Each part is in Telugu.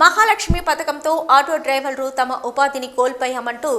మహాలక్ష్మి పథకంతో ఆటో డ్రైవర్లు తమ ఉపాధిని కోల్పోయామంటూ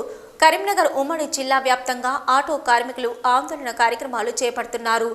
కరీంనగర్ ఉమ్మడి జిల్లా వ్యాప్తంగా ఆటో కార్మికులు ఆందోళన కార్యక్రమాలు చేపడుతున్నారు.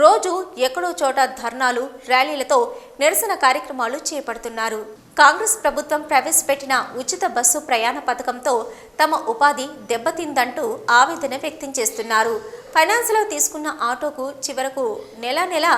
రోజు ఎక్కడో చోట ధర్నాలు ర్యాలీలతో నిరసన కార్యక్రమాలు చేపడుతున్నారు. కాంగ్రెస్ ప్రభుత్వం ప్రవేశపెట్టిన ఉచిత బస్సు ప్రయాణ పథకంతో తమ ఉపాధి దెబ్బతిందంటూ ఆవేదన వ్యక్తం చేస్తున్నారు. ఫైనాన్స్లో తీసుకున్న ఆటోకు చివరకు నెల నెల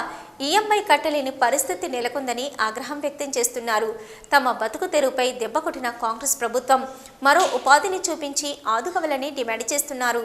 ఈఎంఐ కట్టలేని పరిస్థితి నెలకొందని ఆగ్రహం వ్యక్తం చేస్తున్నారు. తమ బతుకు తెరువుపై దెబ్బ కొట్టిన కాంగ్రెస్ ప్రభుత్వం మరో ఉపాధిని చూపించి ఆదుకోవాలని డిమాండ్ చేస్తున్నారు.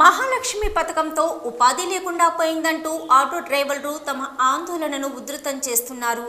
మహాలక్ష్మి పథకంతో ఉపాధి లేకుండా పోయిందంటూ ఆటో డ్రైవర్లు తమ ఆందోళనను ఉధృతం చేస్తున్నారు.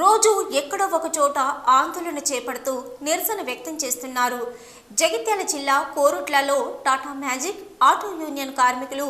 రోజు ఎక్కడో ఒక చోట ఆందోళన చేపడుతూ నిరసన వ్యక్తం చేస్తున్నారు. జగిత్యాల జిల్లా కోరుట్లలో టాటా మ్యాజిక్ ఆటో యూనియన్ కార్మికులు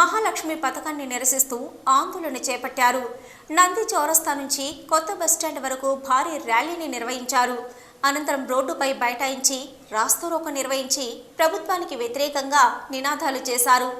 మహాలక్ష్మి పథకాన్ని నిరసిస్తూ ఆందోళన చేపట్టారు. నంది చౌరస్తా నుంచి కొత్త బస్టాండ్ వరకు భారీ ర్యాలీని నిర్వహించారు. అనంతరం రోడ్డుపై బైఠాయించి రాస్తారోకో నిర్వహించి ప్రభుత్వానికి వ్యతిరేకంగా నినాదాలు చేశారు.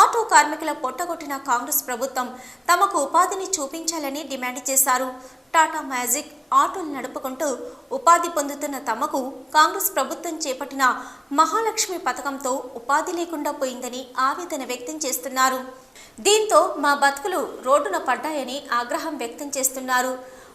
ఆటో కార్మికుల పొట్టగొట్టిన కాంగ్రెస్ ప్రభుత్వం తమకు ఉపాధిని చూపించాలని డిమాండ్ చేశారు. టాటా మ్యాజిక్ ఆటోలు నడుపుకుంటూ ఉపాధి పొందుతున్న తమకు కాంగ్రెస్ ప్రభుత్వం చేపట్టిన మహాలక్ష్మి పథకంతో ఉపాధి లేకుండా పోయిందని ఆవేదన వ్యక్తం చేస్తున్నారు. దీంతో మా బతుకులు రోడ్డున పడ్డాయని ఆగ్రహం వ్యక్తం చేస్తున్నారు.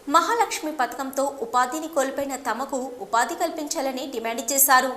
మహాలక్ష్మి పథకంతో ఉపాధిని కోల్పోయిన తమకు ఉపాధి కల్పించాలని డిమాండ్ చేశారు.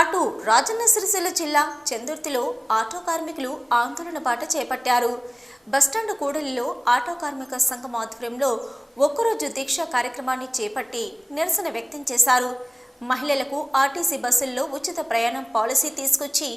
అటు రాజన్న సిరిసిల్ల జిల్లా చందుర్తిలో ఆటో కార్మికులు ఆందోళన బాట చేపట్టారు. బస్టాండ్ కూడలిలో ఆటో కార్మిక సంఘం ఆధ్వర్యంలో ఒక్కరోజు దీక్ష కార్యక్రమాన్ని చేపట్టి నిరసన వ్యక్తం చేశారు. మహిళలకు ఆర్టీసీ బస్సుల్లో ఉచిత ప్రయాణం పాలసీ తీసుకొచ్చి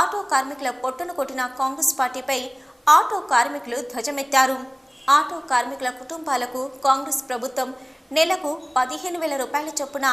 ఆటో కార్మికుల పొట్టను కొట్టిన కాంగ్రెస్ పార్టీపై ఆటో కార్మికులు ధ్వజమెత్తారు. ఆటో కార్మికుల కుటుంబాలకు కాంగ్రెస్ ప్రభుత్వం నెలకు పదిహేను వేల రూపాయల చొప్పున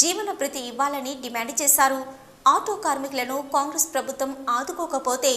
జీవన భృతి ఇవ్వాలని డిమాండ్ చేశారు. ఆటో కార్మికులను కాంగ్రెస్ ప్రభుత్వం ఆదుకోకపోతే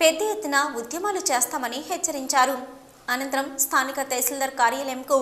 పెద్ద ఎత్తున ఉద్యమాలు చేస్తామని హెచ్చరించారు. అనంతరం స్థానిక తహసీల్దార్ కార్యాలయంకు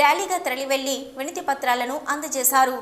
ర్యాలీగా తరలివెళ్ళి వినతి పత్రాలను అందజేశారు.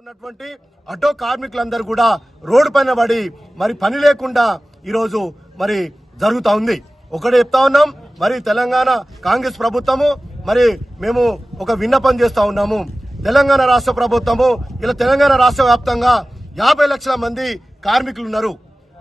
ఉన్నటువంటి ఆటో కార్మికులందరూ కూడా రోడ్డు పైన పడి మరి పని లేకుండా ఈరోజు మరి జరుగుతూ ఉంది. ఒకటి చెప్తా ఉన్నాం. మరి తెలంగాణ కాంగ్రెస్ ప్రభుత్వము మరి మేము ఒక విన్నపం చేస్తా ఉన్నాము. తెలంగాణ రాష్ట్ర ప్రభుత్వము ఇలా తెలంగాణ రాష్ట్ర వ్యాప్తంగా యాభై లక్షల మంది కార్మికులు ఉన్నారు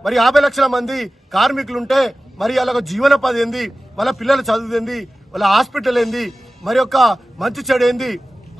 మరి యాభై లక్షల మంది కార్మికులు ఉంటే మరి వాళ్ళ జీవనోపాధి ఏంది వాళ్ళ పిల్లల చదువు ఏంది వాళ్ళ హాస్పిటల్ ఏంది మరి యొక్క మంచి చెడు ఏంది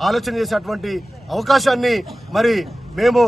ఆలోచన చేసేటువంటి అవకాశాన్ని మరి మేము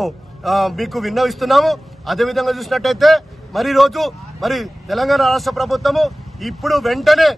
మీకు విన్నవిస్తున్నాము. అదేవిధంగా చూసినట్టయితే మరి రోజు మరి తెలంగాణ రాష్ట్ర ప్రభుత్వము ఇప్పుడు వెంటనే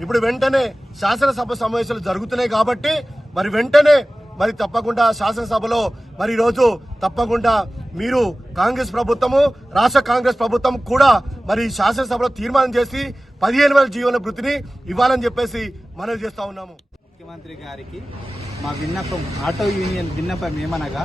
ఇప్పుడు వెంటనే శాసనసభ సమావేశాలు జరుగుతున్నాయి కాబట్టి మరి వెంటనే మరి తప్పకుండా శాసనసభలో మరి రోజు తప్పకుండా మీరు కాంగ్రెస్ ప్రభుత్వము రాష్ట్ర కాంగ్రెస్ ప్రభుత్వం కూడా మరి శాసనసభలో తీర్మానం చేసి పదిహేను వేల జీవన వృత్తిని ఇవ్వాలని చెప్పేసి మనవి చేస్తా ఉన్నాము. ముఖ్యమంత్రి గారికి మా విన్నపం ఆటో యూనియన్ విన్నపం ఏమనగా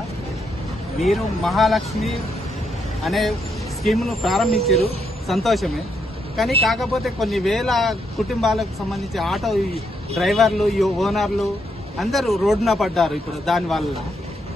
మీరు మహాలక్ష్మి అనే స్కీమ్ను ప్రారంభించారు. సంతోషమే. కానీ కాకపోతే కొన్ని వేల కుటుంబాలకు సంబంధించి ఆటో డ్రైవర్లు ఈ ఓనర్లు అందరూ రోడ్డున పడ్డారు ఇప్పుడు దానివల్ల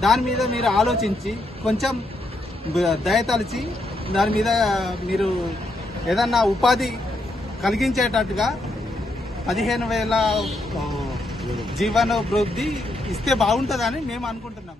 దాని మీద మీరు ఆలోచించి కొంచెం దయతలిచి దాని మీద మీరు ఏదన్నా ఉపాధి కలిగించేటట్టుగా పదిహేను వేల జీవనోభివృద్ధి ఇస్తే బాగుంటుందని మేము అనుకుంటున్నాం.